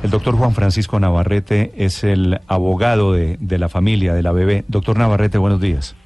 El doctor Juan Francisco Navarrete es el abogado de, de la familia, de la bebé. Doctor Navarrete, buenos días.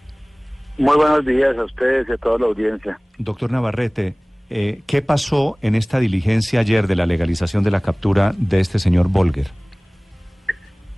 Muy buenos días a ustedes y a toda la audiencia. Doctor Navarrete, eh, ¿qué pasó en esta diligencia ayer de la legalización de la captura de este señor Volger?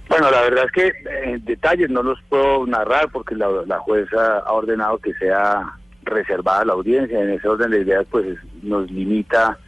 Bueno, la verdad es que en detalles no los puedo narrar porque la, la jueza ha ordenado que sea reservada la audiencia. En ese orden de ideas, pues nos limita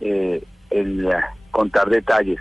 eh, el contar detalles.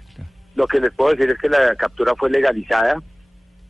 Lo que les puedo decir es que la captura fue legalizada,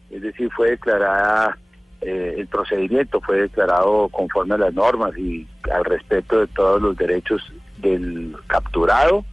es decir, fue declarada, eh, el procedimiento fue declarado conforme a las normas y al respeto de todos los derechos del capturado.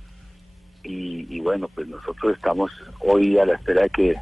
Y, y bueno, pues nosotros estamos hoy a la espera de que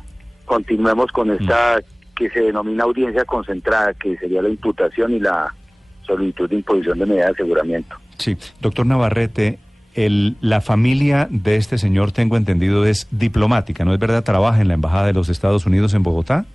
continuemos con esta que se denomina audiencia concentrada, que sería la imputación y la solicitud de imposición de medida de aseguramiento. Sí, doctor Navarrete, el, la familia de este señor, tengo entendido, es diplomática, ¿no es verdad? ¿Trabaja en la Embajada de los Estados Unidos en Bogotá?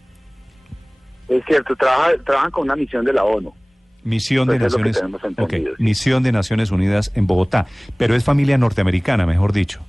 Es cierto, trabaja, trabajan con una misión de la ONU. Misión de Pues Naciones tenemos entendido, ok, sí. Misión de Naciones Unidas en Bogotá, pero es familia norteamericana, mejor dicho.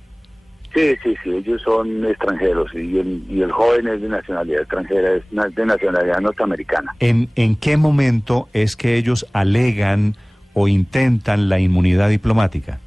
Sí, sí, sí, ellos son extranjeros y el, y el joven es de nacionalidad extranjera, es de nacionalidad norteamericana. ¿En, ¿En qué momento es que ellos alegan o intentan la inmunidad diplomática?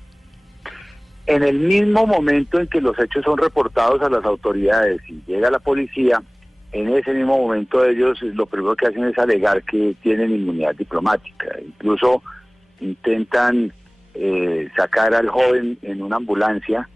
En el mismo momento en que los hechos son reportados a las autoridades y llega la policía, en ese mismo momento ellos lo primero que hacen es alegar que tienen inmunidad diplomática. Incluso intentan eh, sacar al joven en una ambulancia.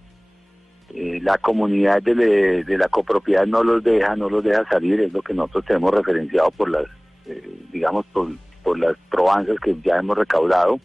Eh, la comunidad de, la copropiedad no los deja, no los deja salir, es lo que nosotros tenemos referenciado por las, eh, digamos, por, por las probanzas que ya hemos recaudado.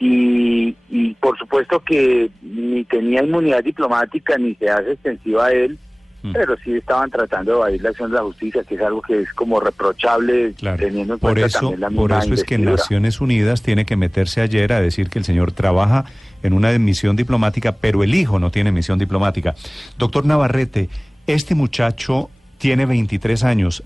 Y, y por supuesto que ni tenía inmunidad diplomática ni se hace extensiva a él, Mm. pero sí estaban tratando de evadir la acción de la justicia, que es algo que es como reprochable Claro. teniendo en Por cuenta eso, también la por misma eso es que. Naciones Unidas tiene que meterse ayer a decir que el señor trabaja en una misión diplomática, pero el hijo no tiene misión diplomática. Doctor Navarrete, este muchacho tiene 23 años.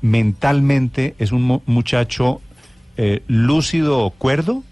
¿Mentalmente es un mu- muchacho eh, lúcido, cuerdo?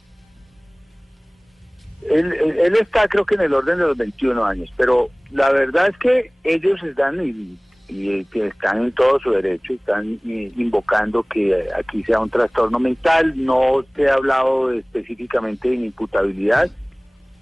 Él, está creo que en el orden de los 21 años, pero la verdad es que ellos están y, y, que están en todo su derecho, están eh, invocando que aquí sea un trastorno mental, no te he hablado específicamente de imputabilidad,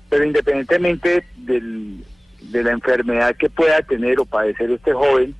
pero independientemente del- de la enfermedad que pueda tener o padecer este joven,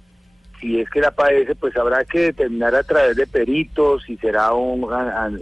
si es que la padece, pues habrá que determinar a través de peritos si será un,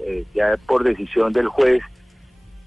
eh, ya por decisión del juez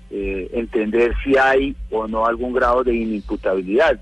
eh, entender si hay o no algún grado de inimputabilidad.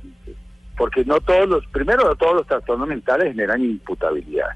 Porque no todos los, primero, no todos los trastornos mentales generan imputabilidad.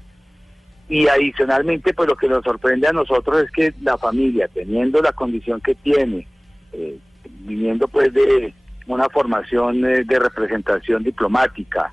Y adicionalmente, pues lo que nos sorprende a nosotros es que la familia, teniendo la condición que tiene, eh, viniendo pues de una formación eh, de representación diplomática,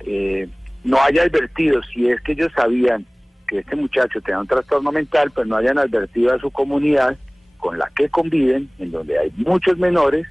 eh, no haya advertido, si es que ellos sabían que este muchacho tenía un trastorno mental, pues no hayan advertido a su comunidad con la que conviven, en donde hay muchos menores,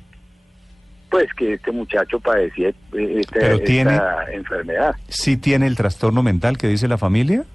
pues que este muchacho padecía eh, esta, Pero esta tiene- enfermedad. ¿Sí tiene el trastorno mental que dice la familia?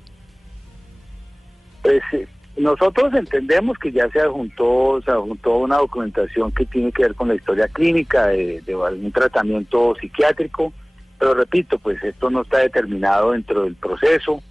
Pues eh, nosotros entendemos que ya se adjuntó, se adjuntó una documentación que tiene que ver con la historia clínica de, de algún tratamiento psiquiátrico, pero repito, pues esto no está determinado dentro del proceso.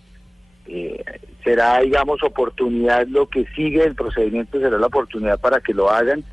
Eh, será, digamos, oportunidad lo que sigue el procedimiento, será la oportunidad para que lo hagan.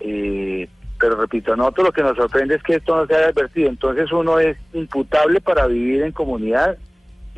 Eh, pero repito, a nosotros lo que nos sorprende es que esto no se haya advertido. Entonces uno es imputable para vivir en comunidad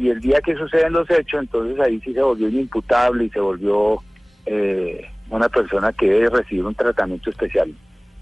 y el día que suceden los hechos, entonces ahí sí se volvió inimputable y se volvió eh, una persona que debe recibir un tratamiento especial.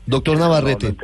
Doctor no Navarrete,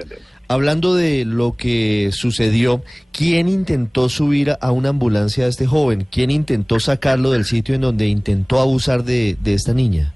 hablando de lo que sucedió, ¿quién intentó subir a una ambulancia a este joven? ¿Quién intentó sacarlo del sitio en donde intentó abusar de, de esta niña?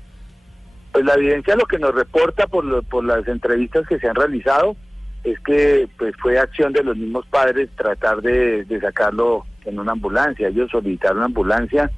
Pues la evidencia lo que nos reporta por, lo- por las entrevistas que se han realizado es que pues fue acción de los mismos padres tratar de, de sacarlo en una ambulancia. Ellos solicitaron una ambulancia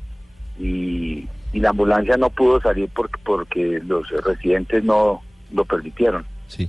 y, y la ambulancia no pudo salir porque, porque los residentes no lo permitieron. Sí.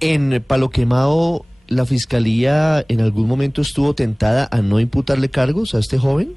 En Palo Quemado, ¿la fiscalía en algún momento estuvo tentada a no imputarle cargos a este joven?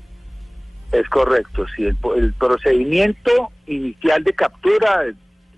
Es correcto, sí. El, el procedimiento inicial de captura,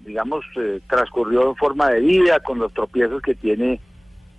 digamos, eh, transcurrió en forma de vida con los tropiezos que tiene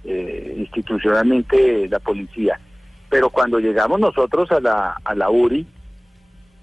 eh, institucionalmente la policía. Pero cuando llegamos nosotros a la, a la URI,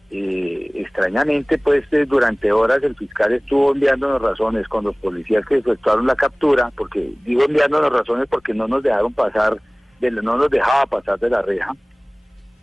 eh, extrañamente, pues eh, durante horas el fiscal estuvo enviándonos razones con los policías que efectuaron la captura, porque digo enviándonos razones porque no nos dejaron pasar, de, no nos dejaba pasar de la reja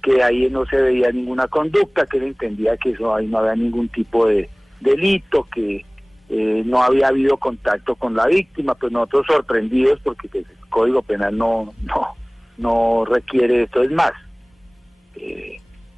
que ahí no se veía ninguna conducta, que él entendía que eso ahí no había ningún tipo de delito, que eh, no había habido contacto con la víctima, pues nosotros sorprendidos porque pues, el Código Penal no no no requiere esto, es más.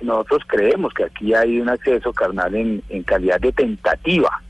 Nosotros creemos que aquí hay un acceso carnal en, calidad de tentativa.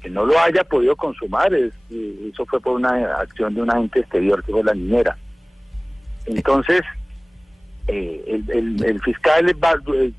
Que no lo haya podido consumar, es, eh, eso fue por una acción de un agente exterior que fue la niñera. Entonces, eh, el, fiscal es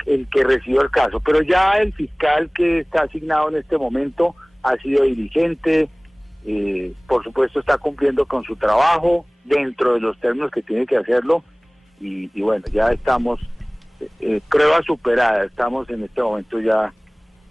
el, que recibió el caso, pero ya el fiscal que está asignado en este momento ha sido diligente, eh, por supuesto está cumpliendo con su trabajo dentro de los términos que tiene que hacerlo y bueno, ya estamos, eh, prueba superada, estamos en este momento ya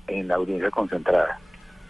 en la audiencia concentrada.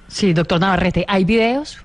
Sí, doctor Navarrete, ¿hay videos?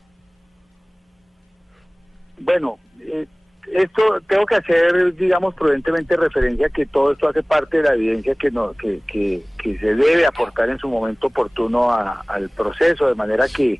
Bueno, eh, esto tengo que hacer, digamos, prudentemente referencia que todo esto hace parte de la evidencia que, no, que, que, que se debe aportar en su momento oportuno a- al proceso, de manera que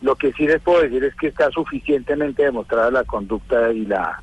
lo que sí les puedo decir es que está suficientemente demostrada la conducta y la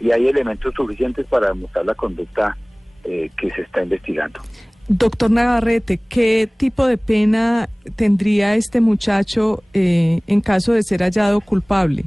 y hay elementos suficientes para demostrar la conducta eh, que se está investigando. Doctor Navarrete, ¿qué tipo de pena tendría este muchacho eh, en caso de ser hallado culpable?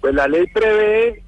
Pues la ley prevé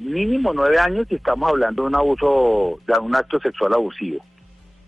mínimo nueve años si estamos hablando de un abuso, de un acto sexual abusivo.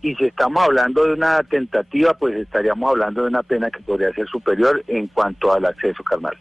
Y si estamos hablando de una tentativa, pues estaríamos hablando de una pena que podría ser superior en cuanto al acceso carnal.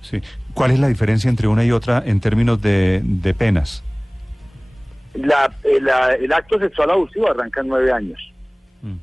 Sí. ¿Cuál es la diferencia entre una y otra en términos de, de penas? La, el, la- el acto sexual abusivo arranca en nueve años. Mm.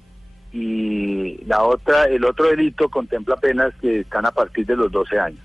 Y la otra, el otro delito contempla penas que están a partir de los 12 años.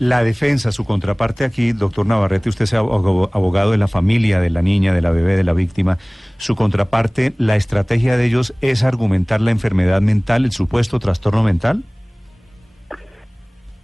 La defensa, su contraparte aquí, doctor Navarrete, usted es abo- abogado de la familia, de la niña, de la bebé, de la víctima. Su contraparte, la estrategia de ellos es argumentar la enfermedad mental, el supuesto trastorno mental.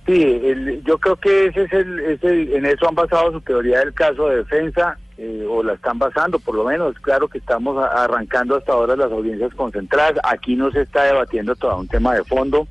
Sí, el- yo creo que ese es el, ese- en eso han basado su teoría del caso de defensa, eh, o la están basando, por lo menos. Claro que estamos arrancando hasta ahora las audiencias concentradas. Aquí no se está debatiendo todo un tema de fondo,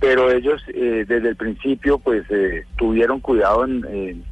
pero ellos eh, desde el principio pues eh, tuvieron cuidado en, en,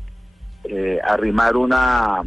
eh, arrimar una,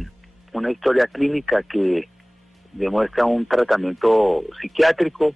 una historia clínica que demuestra un tratamiento psiquiátrico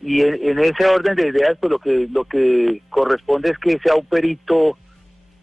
y en, en ese orden de ideas pues lo que lo que corresponde es que sea un perito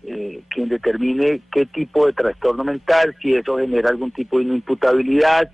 eh, quien determine qué tipo de trastorno mental si eso genera algún tipo de inimputabilidad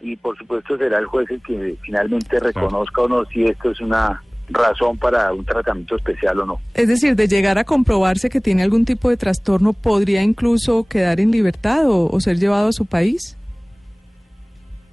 y por supuesto será el juez el que finalmente reconozca o no si esto es una razón para un tratamiento especial o no Es decir, de llegar a comprobarse que tiene algún tipo de trastorno, ¿podría incluso quedar en libertad o, o ser llevado a su país?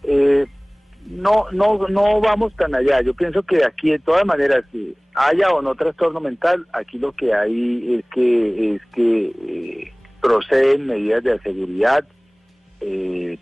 Eh, no, no, no vamos tan allá. Yo pienso que aquí, de todas maneras, si haya o no trastorno mental, aquí lo que hay es que es que eh, proceden medidas de seguridad, eh,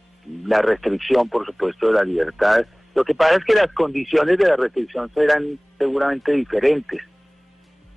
la restricción, por supuesto, de la libertad. Lo que pasa es que las condiciones de la restricción serán seguramente diferentes,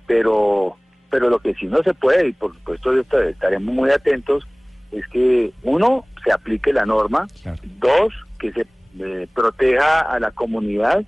pero, pero lo que sí no se puede y por supuesto estaremos muy atentos es que uno se aplique la norma, Claro. dos que se eh, proteja a la comunidad,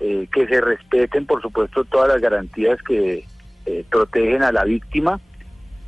eh, que se respeten, por supuesto, todas las garantías que eh, protegen a la víctima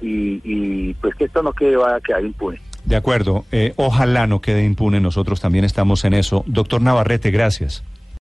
y, y, pues que esto no quede, vaya a quedar impune. De acuerdo. Eh, ojalá no quede impune. Nosotros también estamos en eso. Doctor Navarrete, gracias.